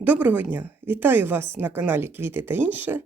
Доброго дня! Вітаю вас на каналі Квіти та інше.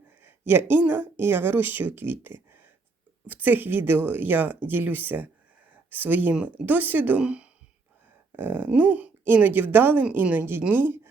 Я Інна і я вирощую квіти. В цих відео я ділюся своїм досвідом. Е, Ну, іноді вдалим, іноді ні.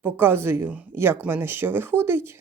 Показую, як в мене що виходить.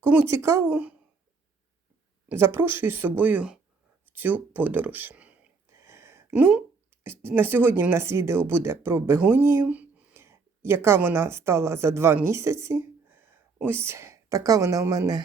Кому цікаво, запрошую з собою в цю подорож. Ну, на сьогодні в нас відео буде про бегонію яка вона стала за два місяці. Ось така вона у мене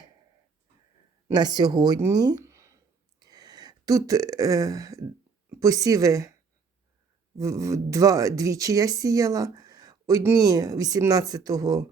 на сьогодні. Тут е, посіви в- в два, двічі я сіяла. Одні 18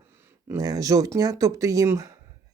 е, жовтня, тобто їм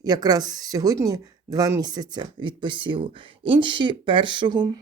якраз сьогодні два місяці від посіву. Інші 1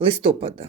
листопада.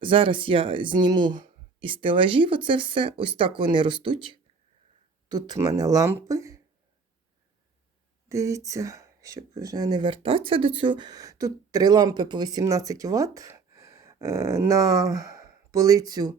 Зараз я зніму із стелажів оце все. Ось так вони ростуть. Тут в мене лампи. Дивіться, щоб вже не вертатися до цього. Тут три лампи по 18 Вт. Е, На полицю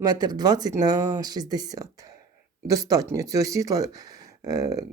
1,20 на 60 Достатньо цього світла е,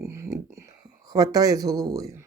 хватає з головою.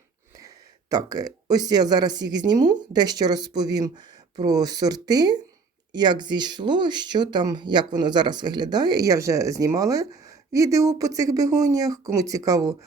Так, е, ось я зараз їх зніму, дещо розповім про сорти як зійшло, що там, як воно зараз виглядає. Я вже знімала відео по цих бегоніях. Кому цікаво,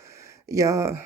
я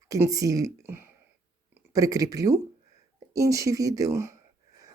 в кінці прикріплю інші відео.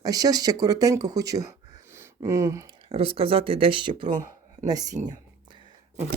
А зараз ще коротенько хочу розказати дещо про насіння.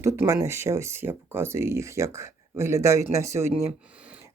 Тут в мене ще ось я показую їх, як виглядають на сьогодні.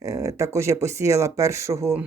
Е, Також я посіяла першого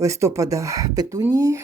листопада петунії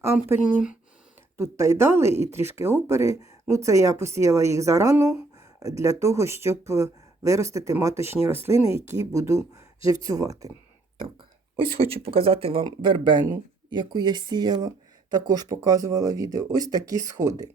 ампельні. Тут тайдали і трішки опери. Ну, це я посіяла їх зарано для того, щоб виростити маточні рослини, які буду живцювати. Так. Ось хочу показати вам вербену, яку я сіяла, також показувала відео. Ось такі сходи.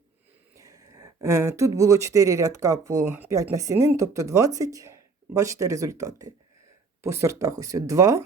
Е, Тут було 4 рядка по 5 насінин, тобто 20. Бачите результати. По сортах ось 2,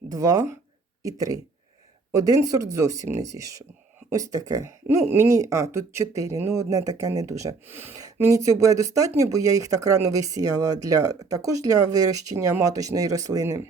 2, і три. Один сорт зовсім не зійшов. Ось таке. Ну, мені, а, тут чотири, ну, одне таке не дуже. Мені цього буде достатньо, бо я їх так рано висіяла для, також для вирощення маточної рослини.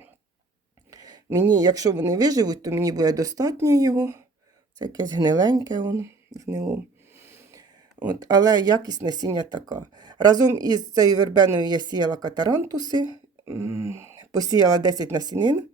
Мені, якщо вони виживуть, то мені буде достатньо його. Це якесь гниленьке воно гнило. От, але якість насіння така. Разом із цією вербеною я сіяла катарантуси, посіяла 10 насінин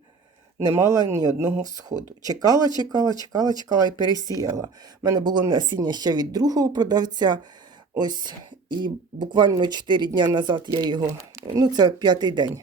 не мала ні одного всходу. Чекала, чекала, чекала, чекала і пересіяла. У мене було насіння ще від другого продавця. Ось, І буквально 4 дні назад я його, ну це п'ятий день,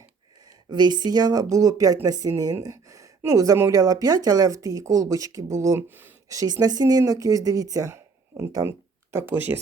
висіяла. Було 5 насінин. Ну, замовляла 5, але в тій колбочці було 6 насінинок. І ось дивіться, он там також є.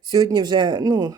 Сьогодні вже, ну,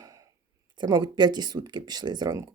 це, мабуть, п'яті сутки пішли зранку.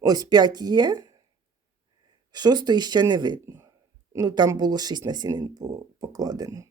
Ось 5 є. Шостої ще не видно. Ну, там було шість насінин покладено.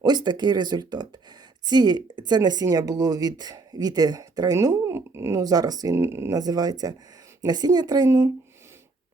Ось такий результат. Ці, це насіння було від віти трайну. Ну, зараз він називається насіння трайну.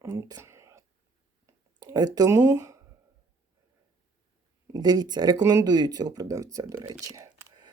От. Е, Тому дивіться, рекомендую цього продавця, до речі.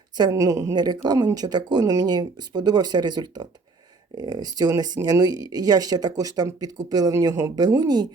Це ну, не реклама, нічого такого, але мені сподобався результат з цього насіння. Ну, я ще також там підкупила в нього бегоній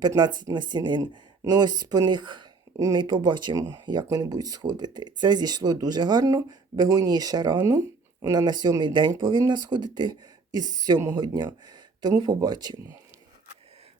15 насінин. Ну, ось по них ми побачимо, як вони будуть сходити. Це зійшло дуже гарно. Бегонії ще рано. Вона на сьомий день повинна сходити із сьомого дня. Тому побачимо.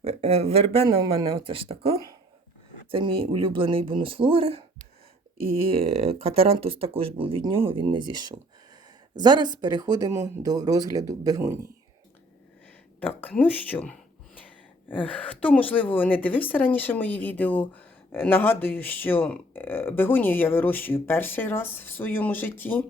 Е, Вербена в мене оце ж така. Це мій улюблений бонусфлори. І е, катарантус також був від нього, він не зійшов. Зараз переходимо до розгляду бегонії. Так, ну що, е, хто, можливо, не дивився раніше мої відео, е, нагадую, що е, бегонію я вирощую перший раз в своєму житті.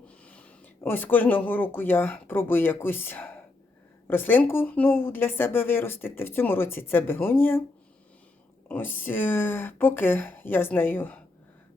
Ось кожного року я пробую якусь рослинку нову для себе виростити. В цьому році це бегонія. Ось поки я з нею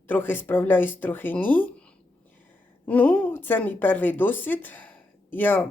трохи справляюсь, трохи ні. Ну, це мій перший досвід. Я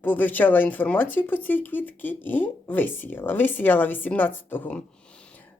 повивчала інформацію по цій квітці і висіяла. Висіяла 18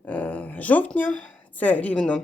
е, жовтня, це рівно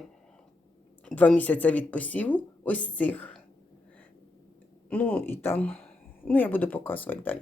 два місяці від посіву ось цих Ну і там, ну я буду показувати далі.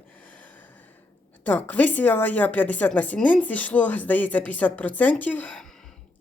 Так, висіяла я 50 насінин, зійшло, здається, 50%.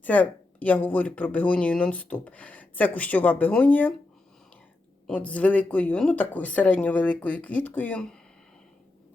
Це я говорю про бегонію нон-стоп. Це кущова бегонія. От з великою, ну такою середньо-великою квіткою.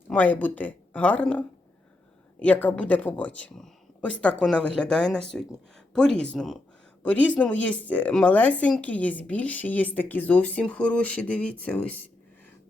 Має бути гарна, яка буде, побачимо. Ось так вона виглядає на сьогодні. По-різному. По-різному є малесенькі, є більші, є такі зовсім хороші, дивіться, ось.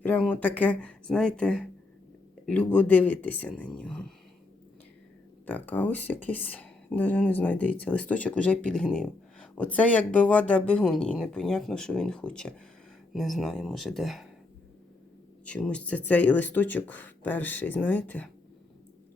Прямо таке, знаєте, любо дивитися на нього. Так, а ось якийсь, навіть не знаю, дивіться, листочок вже підгнив. Оце якби вада бегонії, непонятно, що він хоче. Не знаю, може, де. Чомусь це цей листочок перший, знаєте.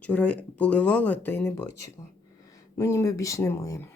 Вчора поливала та й не бачила. Ну, ніби більше немає.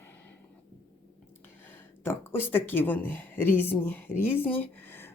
Так, ось такі вони різні, різні.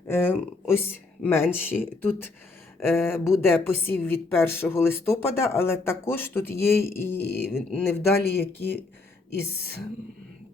Е, ось менші. Тут е, буде посів від 1 листопада, але також тут є і невдалі, які із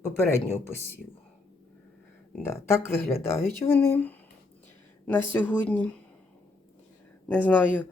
попереднього посіву. Да, так виглядають вони на сьогодні. Не знаю,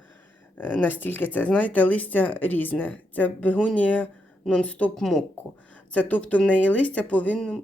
е, настільки це. Знаєте, листя різне. Це бегонія нон-стоп мокко. Це тобто в неї листя повинно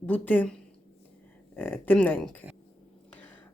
бути е, темненьке.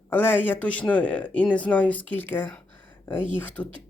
Але я точно е, і не знаю, скільки їх тут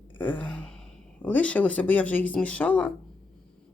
лишилося, бо я вже їх змішала.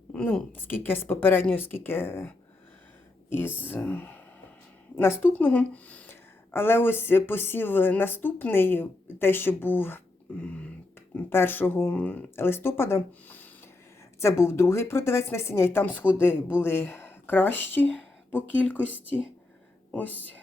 Ну, скільки з попереднього, скільки із наступного. Але ось посів наступний, те, що був 1 листопада, це був другий продавець насіння, і там сходи були кращі по кількості. Ось.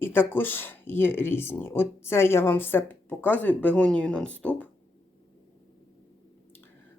І також є різні. От це я вам все показую бегонію нон-стоп.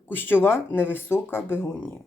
Кущова невисока бегонія.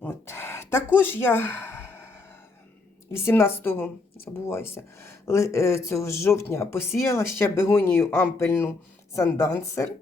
От. Також я 18-го, забуваюся, е, цього жовтня посіяла ще бегонію ампельну сандансер.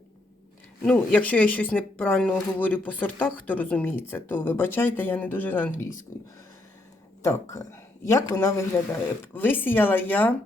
Ну, якщо я щось неправильно говорю по сортах, хто розуміється, то вибачайте, я не дуже англійською. Так, як вона виглядає? Висіяла я,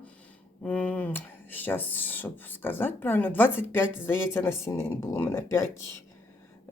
зараз, щоб сказати правильно, 25, здається, насінин. Було у мене 5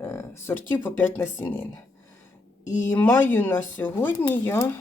е, сортів по 5 насінин. І маю на сьогодні я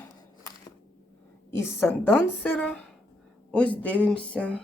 із сандансера. Ось дивимося.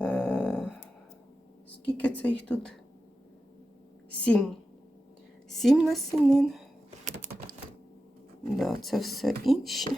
Е, скільки це їх тут? Сім. Сім насінин. Да, це все інші.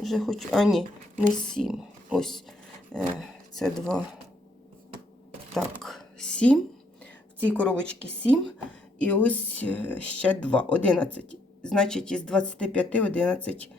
Вже хочу. А, ні, не сім. Ось е, це два. Так, сім. В цій коробочці сім. І ось е, ще два. Одинадцять. Значить, із 25 11 е,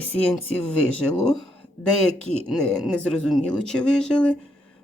сіянців вижило. Деякі не, не зрозуміло, чи вижили.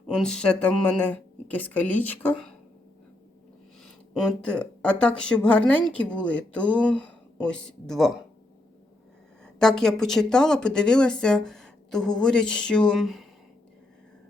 Он ще там в мене якесь калічка. От, е, а так, щоб гарненькі були, то ось два. Так я почитала, подивилася, то говорять, що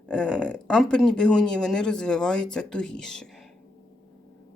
е, амперні бігонії вони розвиваються тугіше.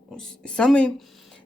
Ось. Саме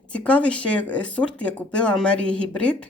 цікавий ще е, сорт я купила Амерії гібрид.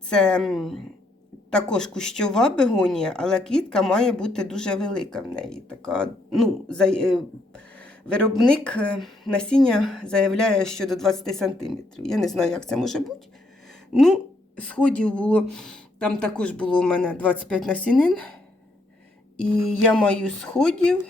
Це також кущова бегонія, але квітка має бути дуже велика в неї. Така, ну, за, е, виробник е, насіння заявляє, що до 20 см. Я не знаю, як це може бути. Ну, сходів було, там також було у мене 25 насінин. І я маю сходів.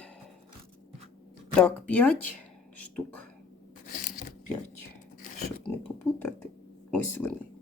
Так, 5 штук. 5. Щоб не попутати. Ось вони.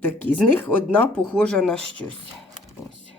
Такі. З них одна похожа на щось. Ось.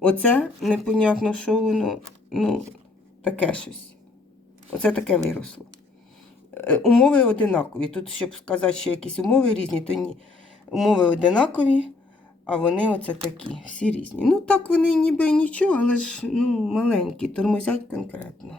Оце непонятно, що воно, ну, таке щось. Оце таке виросло. Е, Умови одинакові. Тут, щоб сказати, що якісь умови різні, то ні. Умови одинакові, а вони оце такі, всі різні. Ну, так вони ніби нічого, але ж ну, маленькі, тормозять конкретно.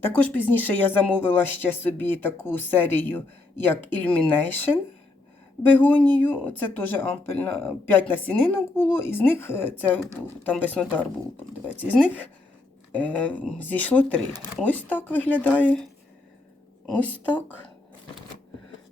Також пізніше я замовила ще собі таку серію, як Illumination бегонію. Це теж ампельна. 5 насінинок було, із них е, це там веснодар був, продавець. Із них е, зійшло три. Ось так виглядає. Ось так.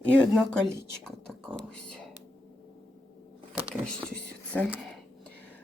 І одна калічка така ось. Таке щось оце.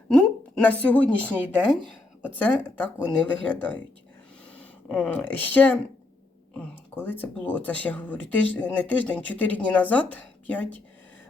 Ну, на сьогоднішній день оце так вони виглядають. Ще, м, коли це було, це ж я говорю, тиж, не тиждень, 4 дні назад, 5,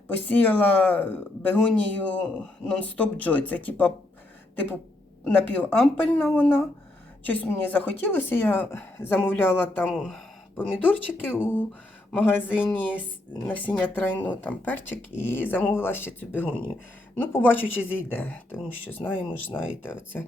посіяла бегонію Non-Stop Joy. Це типа, типу напівампельна вона. Щось мені захотілося, я замовляла там помідорчики у магазині насіння трайну, там перчик, і замовила ще цю бегонію. Ну, побачу, чи зійде, тому що знаємо знаєте, оце.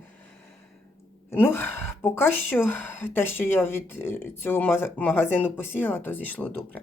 Ну, поки що те, що я від е, цього магазину посіяла, то зійшло добре.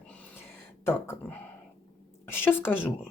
Так, що скажу?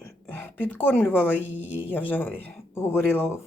Підкормлювала її, я вже говорила в,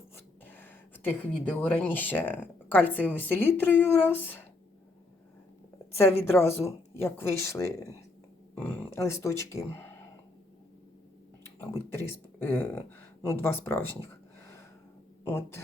в тих відео раніше кальцієвою селітрою раз. Це відразу, як вийшли листочки, мабуть, три, е, ну, два справжніх. От.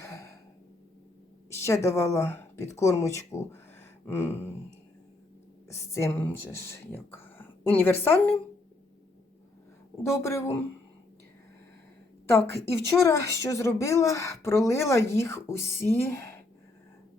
Ще давала підкормочку з цим же ж, як універсальним добривом. Так, і вчора що зробила? Пролила їх усі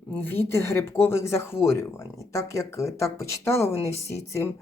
від грибкових захворювань. Так як так почитала, вони всі цим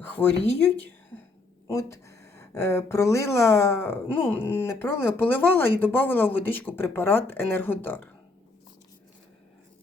хворіють. От, е, пролила, ну, не пролила, поливала і додавала в водичку препарат Енергодар.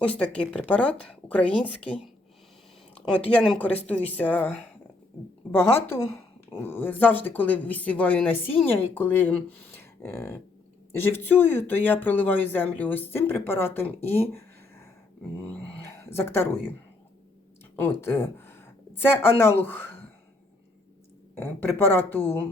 Ось такий препарат український. От я ним користуюся багато. Завжди, коли висіваю насіння і коли е, живцюю, то я проливаю землю ось цим препаратом і м, зактарую. От, е, це аналог е, препарату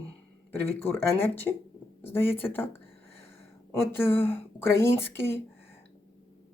Previcur Energy, здається так. От український.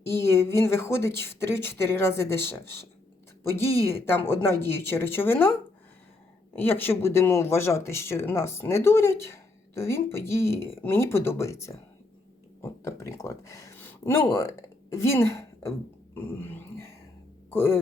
І він виходить в 3-4 рази дешевше. Події, там одна діюча речовина. Якщо будемо вважати, що нас не дурять, то він події мені подобається. От, наприклад. Ну, він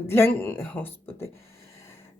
для господи,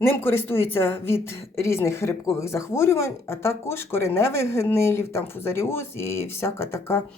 ним користується від різних грибкових захворювань, а також кореневих гнилів, там фузаріоз і всяка така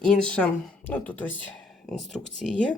інша. Ну, тут ось інструкції є.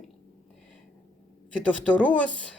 Фітофтороз,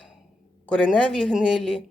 кореневі гнилі,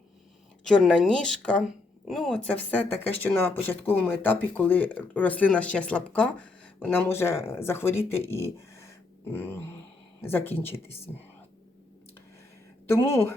чорна ніжка. Ну, це все таке, що на початковому етапі, коли рослина ще слабка, вона може захворіти і закінчитися. Тому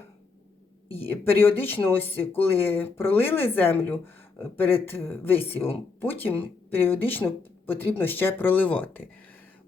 періодично, ось коли пролили землю е, перед висівом, потім періодично потрібно ще проливати.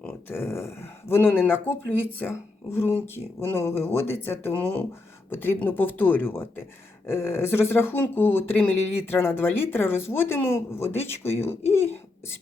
От, е, воно не накоплюється в ґрунті, воно виводиться, тому потрібно повторювати. Е, з розрахунку 3 мл на 2 літра розводимо водичкою і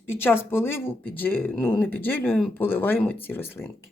під час поливу піджи, ну, не піджилюємо, поливаємо ці рослинки.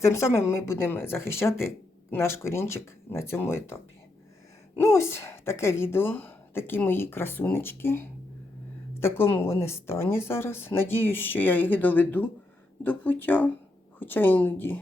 Тим самим ми будемо захищати наш корінчик на цьому етапі. Ну, ось таке відео, такі мої красунечки. В такому вони стані зараз. Надіюсь, що я їх доведу до пуття. Хоча іноді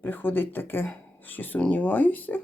приходить таке, що сумніваюся.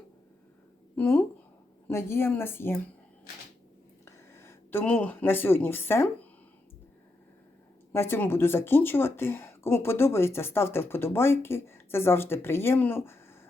Ну, надія в нас є. Тому на сьогодні все. На цьому буду закінчувати. Кому подобається, ставте вподобайки. Це завжди приємно.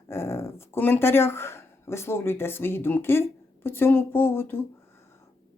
Е, В коментарях висловлюйте свої думки по цьому поводу.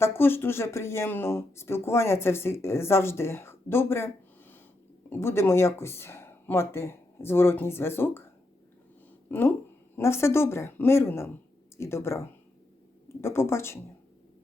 Також дуже приємно. Спілкування це е, завжди добре. Будемо якось мати зворотній зв'язок. Ну, на все добре, миру нам і добра. До побачення.